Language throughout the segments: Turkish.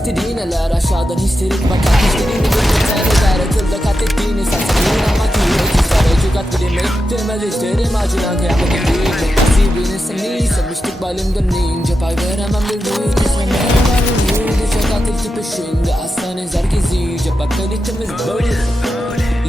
istediğin eller Aşağıdan histerik bakan işlerini Gülmekten eder akılda katlettiğini Saçmalığın ama kıymet Sarıcı kat bilimi Demez isterim acilen kıyamet değil Nasibini seni Sevmiş ikbalimden neyince Pay veremem bir büyük isme Merhaba ünlüydü Çakatil ki peşinde Hastanız herkes iyice Bak kalitemiz böyle.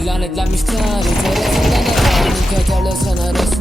Lanetlenmiş tarih tarafından efendim Katarla sen arasında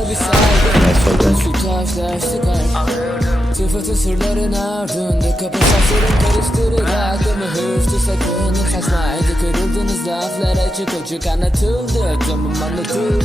mı bir saygı Nice Su taşlaştı kalp Sıfatın sırların ardında Kapı saçların karıştırır aklımı hırslı sakının Saçmaydı kırıldınız laflar açık açık anlatıldı Tamam anlatıldı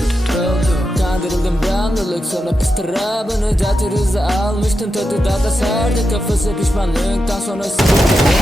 Kandırıldım bağımlılık sonra pıstırabını Datır hızı almıştın tadı da da sardı Kafası pişmanlıktan sonrası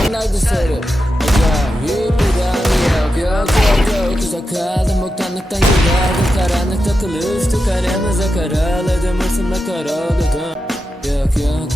Yanlardı sarı Büyük bir anı yok yok yok yok Uzak kaldım boktanlıktan Karanlıkta kılıç tık aramıza karaladım Isımla karaladım Yok yok.